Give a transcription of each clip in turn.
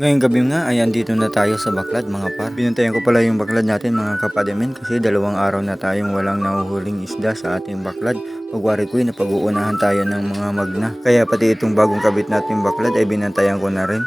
Ngayong gabi nga ay andito na tayo sa baklad mga par. Binantayan ko pala yung baklad natin mga kapadimin kasi dalawang araw na tayong walang nahuhuling isda sa ating baklad. Pagwari ko na pag-uunahan tayo ng mga magna. Kaya pati itong bagong kabit natin baklad ay binantayan ko na rin.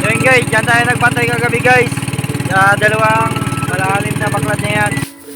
Yun guys, dyan tayo nagbantay kagabi guys. Sa dalawang malalim na baklad na yan.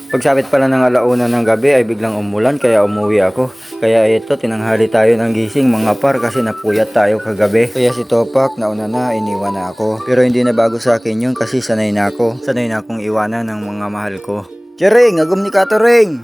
Pagsapit pala ng alauna ng gabi ay biglang umulan kaya umuwi ako. Kaya ito, tinanghali tayo ng gising mga par kasi napuyat tayo kagabi. Kaya si Topak nauna na, iniwan na ako. Pero hindi na bago sa akin yun kasi sanay na ako. Sanay na akong iwanan ng mga mahal ko. Chering, agum ni Kato Ring!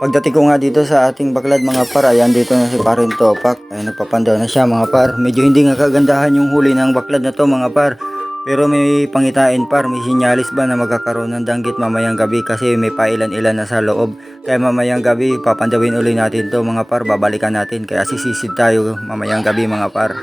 Pagdating ko nga dito sa ating baklad mga par, ayan dito na si parin Topak. Ay nagpapandaw na siya mga par. Medyo hindi nga kagandahan yung huli ng baklad na to mga par. Pero may pangitain par, may sinyalis ba na magkakaroon ng danggit mamayang gabi kasi may pailan-ilan na sa loob. Kaya mamayang gabi, papandawin uli natin to mga par, babalikan natin. Kaya sisisid tayo mamayang gabi mga par.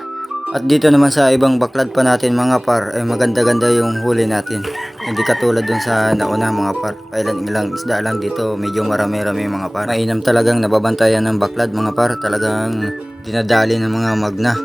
At dito naman sa ibang baklad pa natin mga par, ay maganda-ganda yung huli natin. Hindi katulad dun sa nauna mga par. Pailan ilang isda lang dito, medyo marami-rami mga par. Mainam talagang nababantayan ng baklad mga par, talagang dinadali ng mga magna.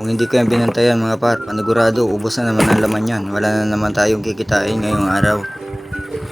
Kung hindi ko yan binantayan mga par, panigurado, ubos na naman ang laman yan. Wala na naman tayong kikitain ngayong araw.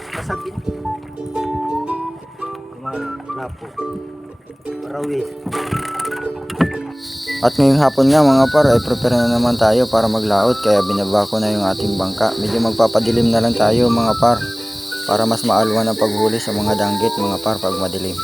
Kasabit. Lapo. Parawis. At ngayong hapon nga mga par, ay prepare na naman tayo para maglaot kaya binaba ko na yung ating bangka. Medyo magpapadilim na lang tayo mga par para mas maalwan ang paghuli sa mga danggit mga par pag madilim.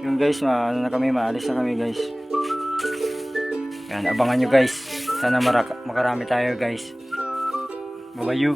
Yung guys, ma ano na kami, maalis na kami guys. Yan, abangan nyo guys. Sana maraka- makarami tayo guys. Babayu.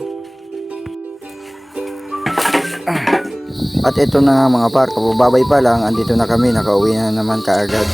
At ito na nga mga par, kabababay pa lang, andito na kami, nakauwi na naman kaagad.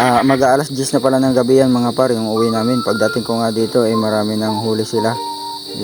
Ah, mag aalas 10 na pala ng gabi yan mga par, yung uwi namin. Pagdating ko nga dito, ay marami nang huli sila.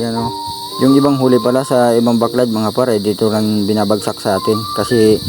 Yan o. Yung ibang huli pala sa ibang baklad mga par, ay dito lang binabagsak sa atin. Kasi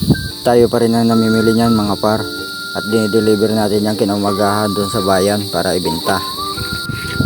tayo pa rin ang namimili niyan mga par. At dinideliver natin yan kinamagahan doon sa bayan para ibenta.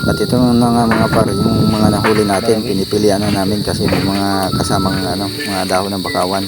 At ito na nga mga par, yung mga nahuli natin, pinipilian na namin kasi may mga kasamang ano, mga dahon ng bakawan.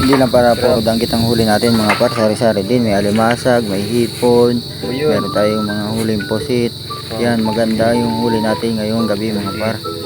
Hindi lang para po danggit ang huli natin mga par, sari-sari din. May alimasag, may hipon, meron tayong mga huling posit. Yan, maganda yung huli natin ngayong gabi mga par. Oh.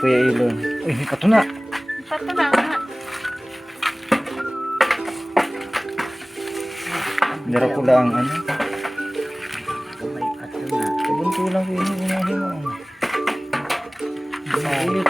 Kuya Ilon. Uy, pato na. Dara ko lang ano. Na. Sabunto lang ko yun. Unahin mo. Ulit.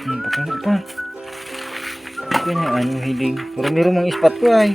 Hmm, pato na pa. Ito na ano hiling. Puro meron mga ispat ko ay.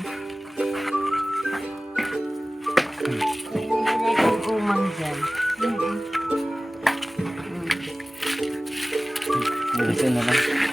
Bilisan na lang.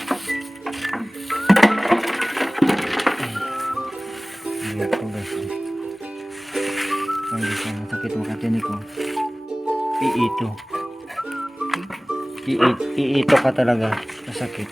Masakit makatinig ko. Iito. Iit, iito ka talaga. Masakit.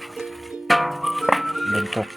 Bentok.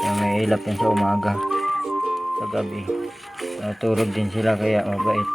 Kaya may ilap yan sa umaga. Sa gabi. Natulog din sila kaya mabait.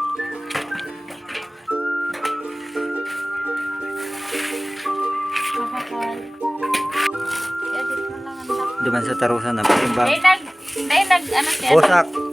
Duman sa tarusan na patimbang. Dahil nag, dahil nag, ano siya? Osak!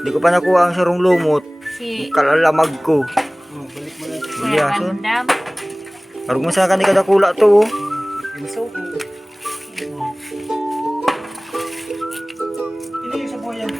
Di ko pa nakuha ang sarong lumot. Si Kalalamag ko. Kuya Buliason. Bandam. Harug mo sa kanil kada kula to. oh. Pinso ko. Ini yung sabuyan.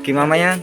Kimama yan.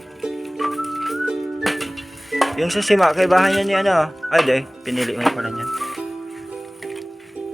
Yung sa sima, kay bahay niya ni ano. Ay, day. Pinili mo pala niyan.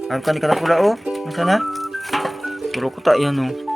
Harug kanil kada kula oh. Masa na? Puro ko ta yan oh.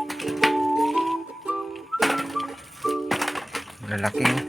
Lalaki oh.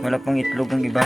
Wala pang itlog ang iba.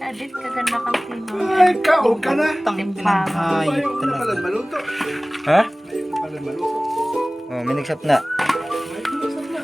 Edit ka ganda kang sino. Ay, kao ka na. Timpang. Hayop Ayaw na pala talaga. maluto. Ha? Ayaw na pala maluto. Oh, minigsap na. Ay, binuksan na.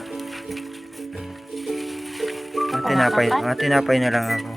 Mga tinapay, na lang ako.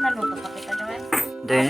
Naluto pa kita naman. Hindi.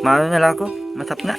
Maano na lang ako, masap na.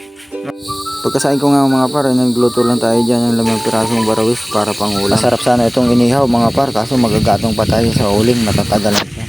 Pagkasain ko nga mga par eh, nagluto lang tayo dyan ng lamang pirasong barawis para pang ulam. Masarap sana itong inihaw mga par kaso magagatong pa tayo sa uling matatagalan pa.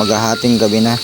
Maghahating gabi na.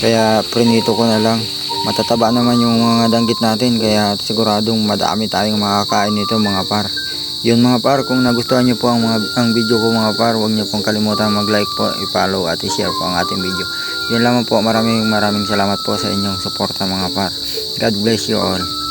Kaya prinito ko na lang. Matataba naman yung mga danggit natin kaya siguradong madami tayong makakain nito mga par. Yun mga par kung nagustuhan nyo po ang, mga, ang video ko mga par huwag nyo pong kalimutan mag like po i-follow at i-share po ang ating video yun lamang po. Maraming maraming salamat po sa inyong suporta mga par. God bless you all.